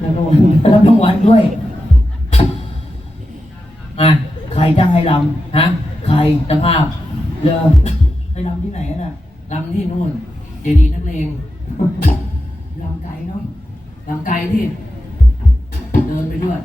แล้วก็รับรางวันด้วย อะใครจ้างให้รฮะใครจะภาพเลอให้รำที่ไหนอะน่ะลำที่นู่น เจดีนักเลงรำไกลเนาะลำไกลที่ เดินไปด้วย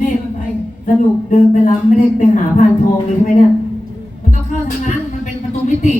นี่มันไปสรุกเดินไปรำไม่ได้ไปหาพานทองเลยใช่ไหมเนี่ย มันต้องเข้าทางนั้น มันเป็นประตูมิติ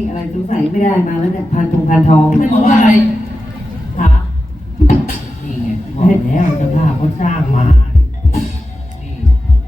ตูมิติอะไรสงสัยไม่ได้มาแล้วเนี่ยพานทองพานทองไม่บอกว่าอะไรถานี่ไงบอกแล้วเจ้าภาพเขาสร้างมา นี่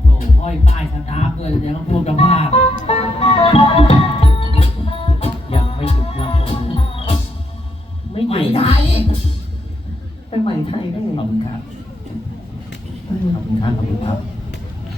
โอ้ห้อยป้ายสตาร์ฟเลยแสดงว่าพวกเจ้าภาพยังไม่หยุดลำโพงไม่หไหมยุดไทยไปใหม่ไทยได้ไงขอบคุณครับขอบคุณครับขอบคุณครับ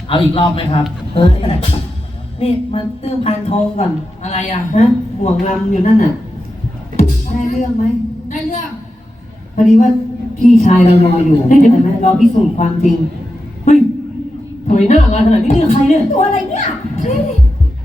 เอาอีกรอบไหมครับเฮ้ย นี่มาตื้อพานทองก่อนอะไรอะ ฮะห่วงลำอยู่นั่นน่ะ ได้เรื่องไหม ได้เรื่องพอดีว่าพี่ชายเรารออยู่ใช่ไหมรอพิสูจน์ความจริง เฮ้ยทำไมหน้างานขนาดนี้นี่ใครเนี่ย ตัวอะไรเนี่ย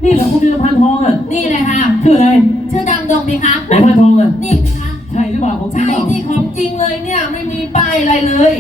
นี่เหรอคุณเดือนพันทองอะ นี่เลยค่ะ ชื่ออะไร ชื่อดังดงดีคะไหนพันทองอะ นี่ไหมคะใช่หรือเปล่าของจริงใช่เปล่าที่ของจริงเลยเนี่ยไม่มีป้ายอะไรเลย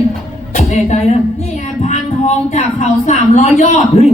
แน่ใจนะ นี่ไงพานทองจากเขาสามร้อยยอด เฮ้ย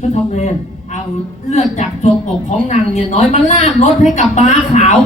ก็ทำไงอะ เอาเลือดจากทรงอกของนางเนี่ยน้อยมาลาดรถให้กับม้าขาว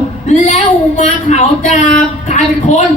แล้วม้าขาวจะกลายเป็นคน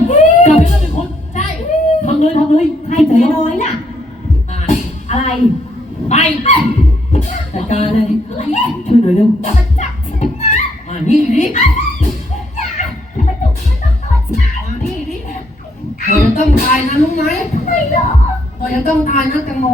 กลับไปแล้วเป็นคนใช่ทำเลยทำเลยใครใจน้อยน่ะ อะไรไปจัดการเลยช่วยหน่อยเร็วมานี่ดิมานี่ดิเธอจะต้องตายนะรู้ไหมเธอจะต้องตายนะแตงโม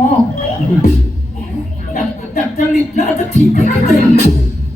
จริตแล้วจะถีบให้กระเด็น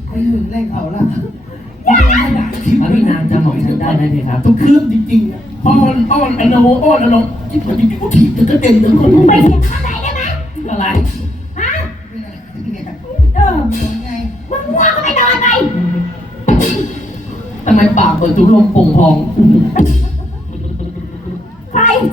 ไอ้หึงเล่นเขาละพระพี่นางจำของฉันได้ไหมพี่ครับต้องเครื่องจริงๆนะอ้อนอ้อนอนโนอ้อนอนโนที่ผมจริงๆก็ถีบจะกระเด็นถึงคนไปเถียงข้างไหนได้ไหมอะไรฮะเออไงมึงง่วงก็ไปนอนไปทำไมปากเปิดจุลมโป่งพองใคร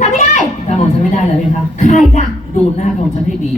จำไม่ได้จำของฉันไม่ได้เลยพี่ครับ ใครล่ะ ดูหน้าของฉันให้ดี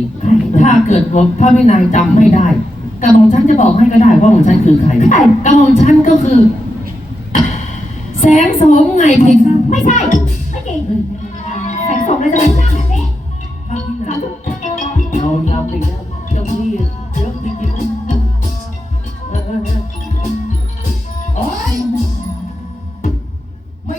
ถ้าเกิดว่าพระพี่นางจำไม่ได้กระของฉันจะบอกให้ก็ได้ว่าของฉันคือใครใคร กระของฉันก็คือ แสงโสมไงเพคะไม่ใช่ ไม่จริงแสงสมเลยจะเป็นหน้าแบบนี้พระพี่นางเอายำอีกแล้วเจ้าพี่เยอะจริงๆเออเออเออโอ๊ย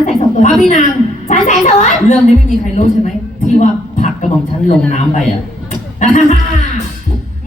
ฉันแสงสมตัวพระพี่นางฉันแสงสมเรื่องนี้ไม่มีใครรู้ใช่ไหมที่ว่าผลักกระหม่อมฉันลงน้ำไปอะ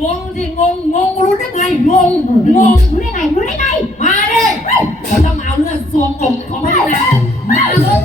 งงสิงงงงรู้ได้ไงงงงงรู้ได้ไงรู้ได้ไงมาดิเราต้องเอาเลือดสวมอกของพระพี่นางมาเลย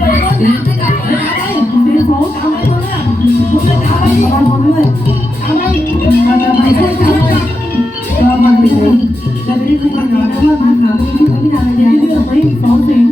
มาเลยด้วยกันมาเลยเสียสองเอาไปตัวเนี่ยคุณจะเอาไปพานทองด้วยเอาเลยมาไปไปช่วยกันก็มันไปถึงจะไปได้รู้กันหน่อยนะว่ามาถามที่พระพิดาอะไรได้เรื่องไหมสองสิ่ง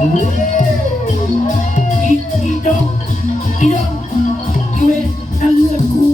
อีอีดงอีดงอีเวตันเลือดกู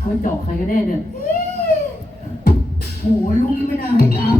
เขาเจาะใครกันแน่เนี่ย โอ้โหลุงไม่น่าให้ตาม